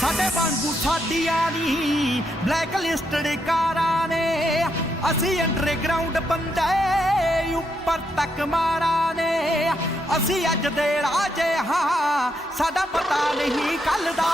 ਸਾਡੇ ਵਾਂਗੂ ਸਾਡੀਆਂ ਨਹੀਂ ਬਲੈਕ ਲਿਸਟਡ ਕਾਰਾਂ ਨੇ, ਅਸੀਂ ਅੰਡਰਗਰਾਉਂਡ ਬੰਦੇ, ਉੱਪਰ ਤੱਕ ਮਾਰਾਂ ਨੇ। ਅਸੀਂ ਅੱਜ ਦੇ ਰਾਜੇ ਹਾਂ, ਸਾਡਾ ਪਤਾ ਨਹੀਂ ਕੱਲ ਦਾ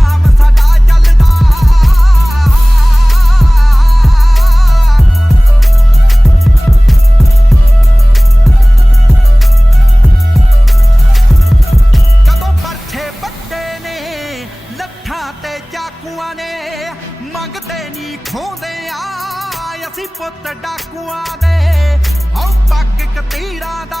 ਡਾਕੂਆਂ ਚਾਕੂਆਂ ਨੇ ਮੰਗਦੇ ਨਹੀਂ ਖੋਦੇ ਆ। ਅਸੀਂ ਪੁੱਤ ਡਾਕੂਆਂ ਦੇ। ਹਉ ਪੱਗ ਕਤੀਰਾਂ ਦਾ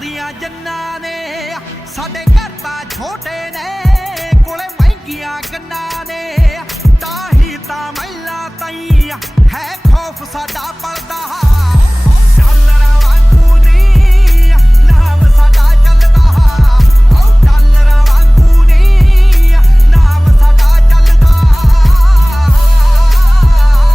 ਜਿਉਂ ਜੰਨਾਂ ਨੇ, ਸਾਡੇ ਘਰ ਤਾਂ ਛੋਟੇ ਨੇ, ਕੋਲੇ ਮਹਿੰਗੀਆਂ ਕੰਨਾਂ ਨੇ, ਤਾਂ ਹੀ ਤਾਂ ਮਹਿਲਾ ਤਈ ਹੈ ਖੌਫ ਸਾਡਾ ਪਲਦਾ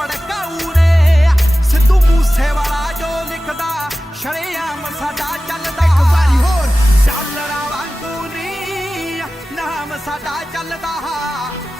ਗੀਤ ਪੜਕਾਊ ਨੇ ਸਿੱਧੂ ਮੂਸੇ ਵਾਲਾ ਜੋ ਲਿਖਦਾ ਸ਼ਰੇਆਮ ਸਾਡਾ ਚੱਲਦਾ। ਇੱਕ ਵਾਰੀ ਹੋਰ। ਡਾਲਰਾਂ ਵਾਂਗੂ ਨੀ ਨਾਮ ਸਾਡਾ ਚੱਲਦਾ।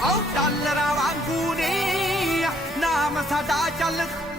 ਓ ਡਾਲਰਾਂ ਵਾਂਗੂ ਨੀ ਨਾਮ ਸਾਡਾ ਚੱਲਦਾ।